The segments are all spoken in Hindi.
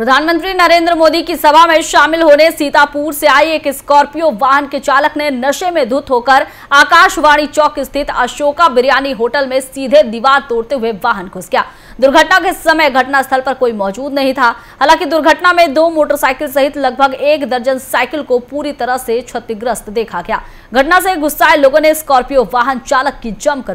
प्रधानमंत्री नरेंद्र मोदी की सभा में शामिल होने सीतापुर से आई एक स्कॉर्पियो वाहन के चालक ने नशे में धुत होकर आकाशवाणी चौक स्थित अशोका बिरयानी होटल में सीधे दीवार तोड़ते हुए वाहन घुस गया। दुर्घटना के समय घटनास्थल पर कोई मौजूद नहीं था। हालाँकि दुर्घटना में दो मोटरसाइकिल सहित लगभग एक दर्जन साइकिल को पूरी तरह से क्षतिग्रस्त देखा गया। घटना से गुस्साए लोगों ने स्कॉर्पियो वाहन चालक की जमकर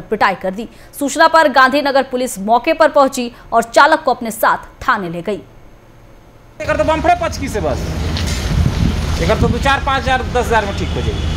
पिटाई कर दी। सूचना पर गांधीनगर पुलिस मौके पर पहुँची और चालक को अपने साथ थाने ले गई। एकर तो बम्फड़े पचकी से बस। एक तो दो चार पाँच हज़ार, दस हज़ार में ठीक हो जाएगी।